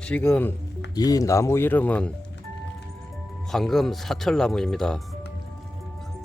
지금 이 나무 이름은 황금 사철나무입니다.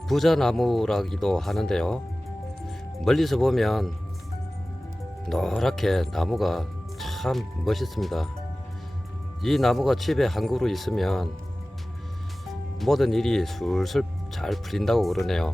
부자나무라기도 하는데요. 멀리서 보면 노랗게 나무가 참 멋있습니다. 이 나무가 집에 한 그루 있으면 모든 일이 술술 잘 풀린다고 그러네요.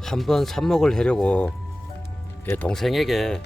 한번 삽목을 하려고 예, 동생에게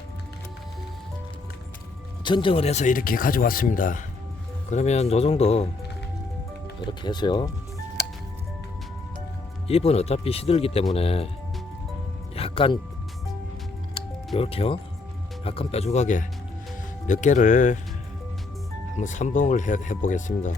전정을 해서 이렇게 가져왔습니다. 그러면 요 정도 이렇게 해서요. 잎은 어차피 시들기 때문에 약간 이렇게요. 약간 뾰족하게 몇 개를 한번 삼봉을 해, 해 보겠습니다.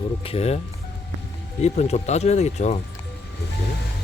이렇게 잎은 좀 따줘야 되겠죠. 이렇게.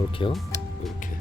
이렇게요. 이렇게.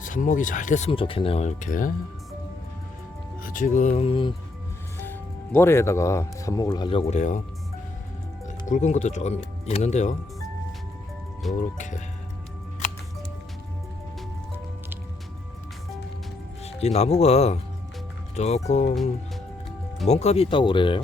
삽목이 잘 됐으면 좋겠네요. 이렇게. 지금 모래에다가 삽목을 하려고 그래요. 굵은 것도 좀 있는데요. 이렇게. 이 나무가 조금 몸값이 있다고 그래요.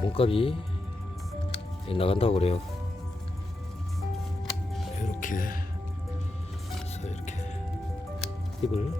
몸값이 나간다고 그래요. 이렇게 해서 이렇게 잎을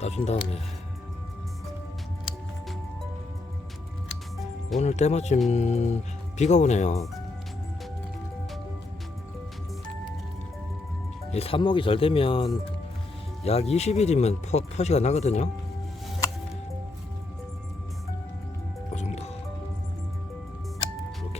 따준 다음에 오늘 때마침 비가 오네요. 이 삽목이 잘 되면 약 20일이면 퍼, 퍼시가 나거든요.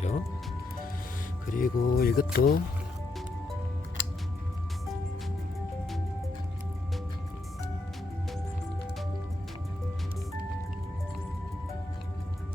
이렇게요. 그리고 이것도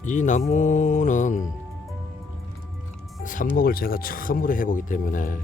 이 나무는 삽목을 제가 처음으로 해보기 때문에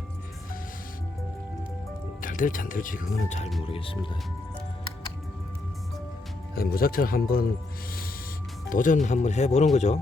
잘 될지 안 될지 그거는 잘 모르겠습니다. 네, 무작정 한번 도전 한번 해보는 거죠.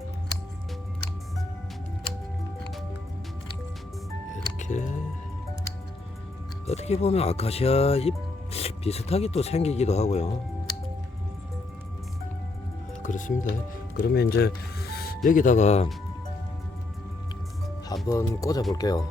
어떻게 보면 아카시아 잎 비슷하게 또 생기기도 하고요. 그렇습니다. 그러면 이제 여기다가 한번 꽂아 볼게요.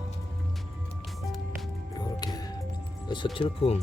이렇게 서칠품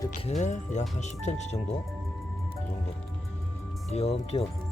이렇게 약 한 10cm 정도 이 정도 띄엄띄엄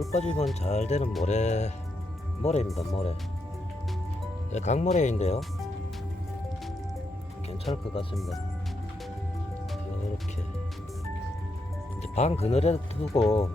물 빠지면 잘 되는 모래 모래입니다 모래. 네, 강모래인데요. 괜찮을 것 같습니다. 이렇게. 이제 방 그늘에 두고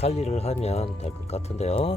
관리를 하면 될 것 같은데요.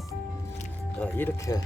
자 이렇게.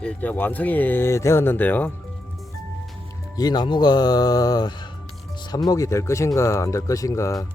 이제 완성이 되었는데요. 이 나무가 삽목이 될 것인가 안 될 것인가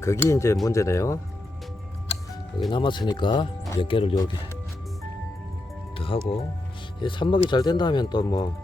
그게 이제 문제네요 여기 남았으니까 몇 개를 이렇게 더 하고 이 삽목이 잘 된다면 또 뭐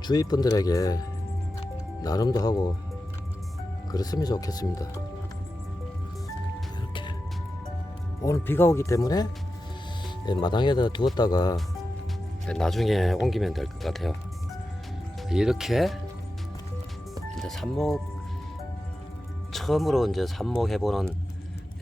주위 분들에게 나눔도 하고 그랬으면 좋겠습니다. 이렇게. 오늘 비가 오기 때문에 예, 마당에다 두었다가 예, 나중에 옮기면 될 것 같아요. 이렇게 이제 삽목 처음으로 이제 삽목 해보는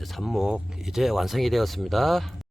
삽목 이제 완성이 되었습니다